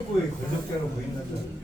최고의 권력자로 보인다는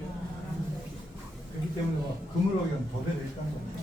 그렇기 때문에 막 금으로 그냥 도배를 했다는 겁니다.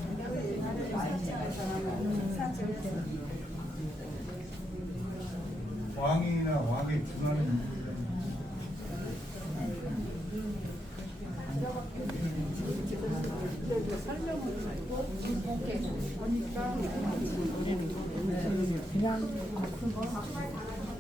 왕이나 왕에 준하는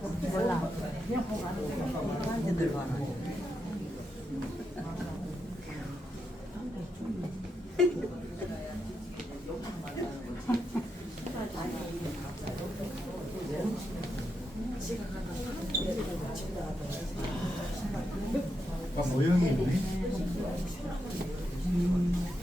인물들은 막 모형이 있네.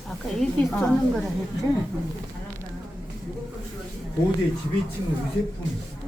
아까 일기 써는 거라 했지? 고대 지배층 의제품 이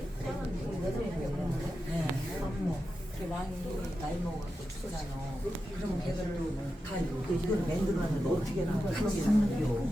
이 나이 먹어갖고 죽잖아. 그럼 걔들도 다 이거 이걸 만들어놨는데 어떻게 나와? 게 나와요.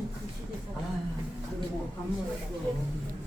아, 그리고 밥 먹고